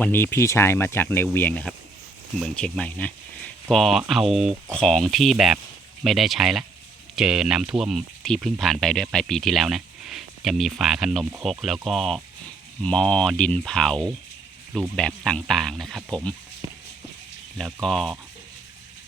วันนี้พี่ชายมาจากในเวียงนะครับ เมืองเชียงใหม่นะ ก็เอาของที่แบบไม่ได้ใช้ละ เจอน้ำท่วมที่เพิ่งผ่านไปด้วยไปปีที่แล้วนะ จะมีฝาขนมคกแล้วก็หม้อดินเผารูปแบบต่างๆนะครับผม แล้วก็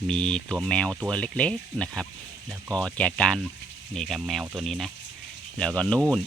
มีตัวแมวตัวเล็กๆนะครับ แล้วก็แจกันนี่กับแมวตัวนี้นะ แล้วก็นู่น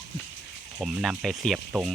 ผมนำไปเสียบตรง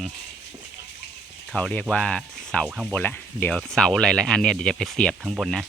เขาเรียกว่าเสาข้างบนละ เดี๋ยวเสาหลายๆอันเนี่ยเดี๋ยวจะไปเสียบข้างบนนะ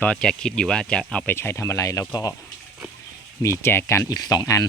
ก็จะคิดอยู่ว่าจะเอาไปใช้ทำอะไร แล้วก็มีแจกันอีกสองอัน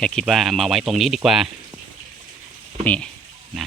ก็คิดว่ามาไว้ตรงนี้ดีกว่า นี่นะ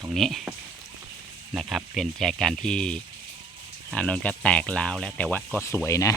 ตรงนี้นะครับ เป็นแจกันที่อันนั้นก็แตกแลาวแล้ว แต่ว่าก็สวยนะ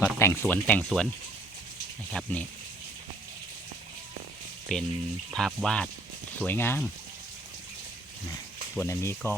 ก็แต่งสวนแต่งสวนนะครับนี่ เป็นภาพวาด สวยงามนะส่วนอันนี้ก็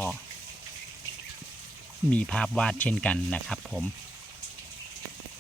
มีภาพวาดเช่นกันนะครับผม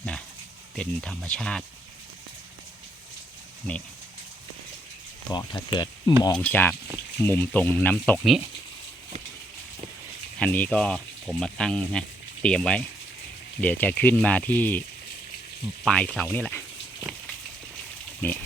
นะเป็นธรรมชาตินี่ก็ถ้าเกิดมองจากมุมตรงน้ำตกนี้ อันนี้ก็ผมมาตั้งนะเตรียมไว้ เดี๋ยวจะขึ้นมาที่ปลายเสานี่แหละนี่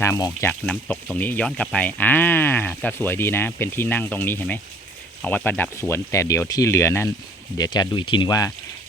ถ้ามองจากน้ำตกตรงนี้ย้อนกลับไป อ่า ก็สวยดีนะ เป็นที่นั่งตรงนี้เห็นไหม เอาไว้ประดับสวน แต่เดี๋ยวที่เหลือนั่น เดี๋ยวจะดูอีกทีนึงว่า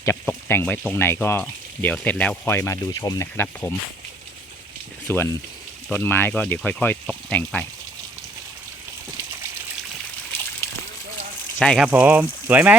จะตกแต่งไว้ตรงไหนก็ เดี๋ยวเสร็จแล้วค่อยมาดูชมนะครับ ผม ส่วนต้นไม้ก็เดี๋ยวค่อย ๆ ตกแต่งไป ใช่ครับผม สวยไหม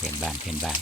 เห็นบ้านเห็นบ้าน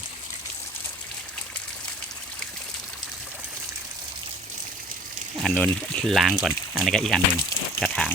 อันนู้นล้างก่อน อันนี้ก็อีกอันหนึ่งกระถาง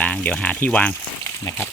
ล้างเดี๋ยวหาที่วางนะครับ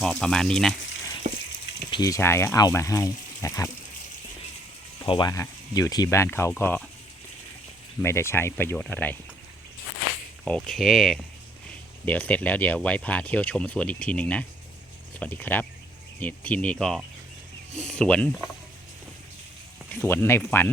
ก็ประมาณนี้นะ พี่ชายก็เอามาให้นะครับ เพราะว่าอยู่ที่บ้านเขาก็ไม่ได้ใช้ประโยชน์อะไร โอเค เดี๋ยวเสร็จแล้วเดี๋ยวไว้พาเที่ยวชมสวนอีกทีหนึ่งนะ วัสดีครับนี่ที่นี่ก็สวน สวนในฝัน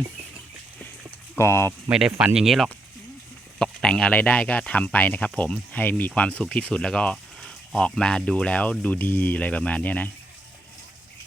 ก็ไม่ได้ฝันอย่างนี้หรอกตกแต่งอะไรได้ก็ทำไปนะครับ ผมให้มีความสุขที่สุดแล้วก็ออกมาดูแล้วดูดีอะไรประมาณนี้นะ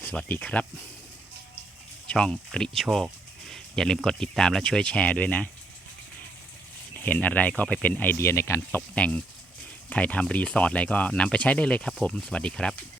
สวัสดีครับ ช่องกริโชค อย่าลืมกดติดตามและช่วยแชร์ด้วยนะ เห็นอะไรก็ไปเป็นไอเดียในการตกแต่งใครทำรีสอร์ทอะไรก็นำไปใช้ได้เลยครับผม สวัสดีครับ